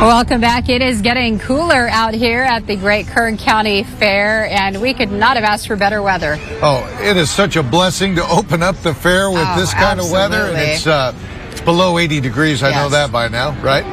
Welcome back. It is getting cooler out here at the Great Kern County Fair, and we could not have asked for better weather. Oh, it is such a blessing to open up the fair with Oh, this kind of weather. And it's, uh, it's below 80 degrees. I know that by now, right?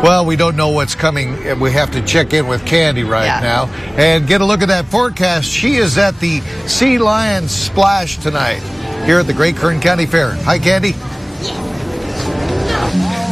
Well, we don't know what's coming. We have to check in with Candy right Yeah. now and get a look at that forecast. She is at the Sea Lion Splash tonight here at the Great Kern County Fair. Hi, Candy.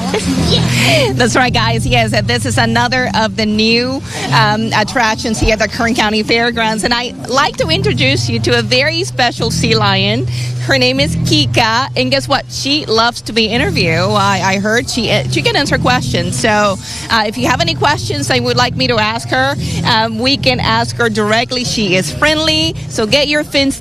That's right, guys. Yes, this is another of the new um, attractions here at the Kern County Fairgrounds. And I'd like to introduce you to a very special sea lion. Her name is Kika. And guess what? She loves to be interviewed. I, I heard she, uh, she can answer questions. So uh, if you have any questions that you would like me to ask her, um, we can ask her directly. She is friendly. So get your fins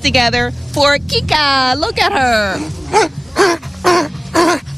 together for Kika. Look at her.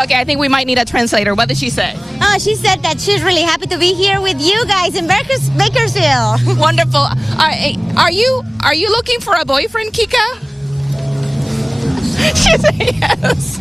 Okay, I think we might need a translator. What did she say? Oh, she said that she's really happy to be here with you guys in Bakers- Bakersfield. Wonderful. Are, are you are you looking for a boyfriend, Kika? She said yes.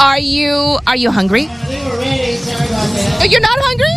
Are you are you hungry? Oh, You're not hungry?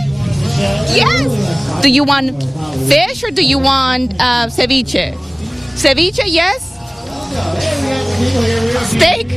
Yes. Do you want fish or do you want uh, ceviche? Ceviche, yes. Steak.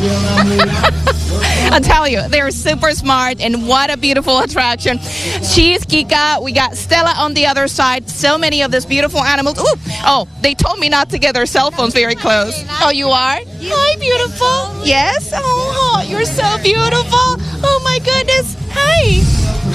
I'll tell you, they're super smart, and what a beautiful attraction. She's Kika. We got Stella on the other side. So many of these beautiful animals. Ooh, oh, they told me not to get their cell phones very close. Oh, you are? Hi, beautiful. Yes. Oh, you're so beautiful. Oh my goodness. Hi.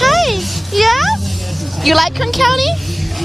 Hi. Yeah. You like Kern County?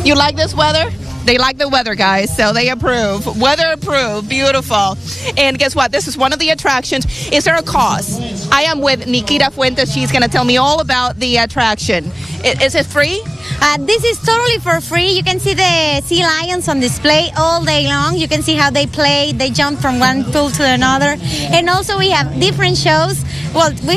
You like this weather? They like the weather, guys, so they approve. Weather approved, beautiful. And guess what? This is one of the attractions. Is there a cost? I am with Nikita Fuentes. She's going to tell me all about the attraction. Is it free? Uh, this is totally for free. You can see the sea lions on display all day long. You can see how they play. They jump from one pool to another. And also we have different shows. Well, we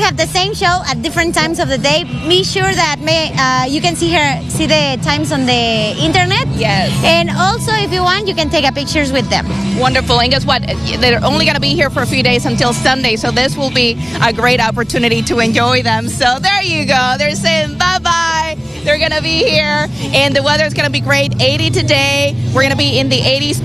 have the same show at different times of the day. Be sure that may, uh, you can see her see the times on the internet. Yes. And also, if you want, you can take a pictures with them. Wonderful. And guess what? They're only going to be here for a few days until Sunday, so this will be a great opportunity to enjoy them. So there you go. They're saying bye bye. They're going to be here, and the weather is going to be great. 80 today. We're going to be in the 80s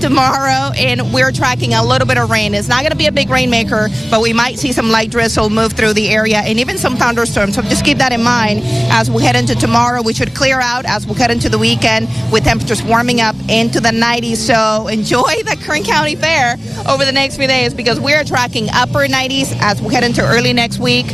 tomorrow, and we're tracking a little bit of rain. It's not going to be a big rainmaker, but we might see some light drizzle move through the area and even some thunderstorms. So just keep that in mind as we head into tomorrow. We should clear out as we head into the weekend with temperatures warming up into the 90s. So enjoy the Kern County Fair over the next few days because we're tracking upper 90s as we head into early next week.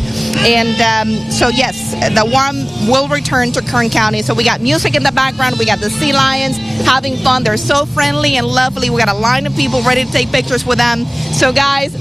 And um, so, yes, the warm will return to Kern County. So we got music in the background. We got the sea lions having fun. They're so friendly and lovely. We got a line of people ready to take pictures with them. So, guys,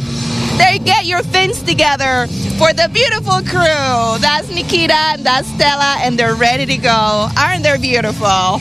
there, get your fins together for the beautiful crew. That's Nikita, and that's Stella, and they're ready to go. Aren't they beautiful?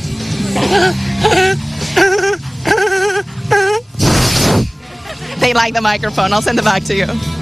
they like the microphone. I'll send it back to you.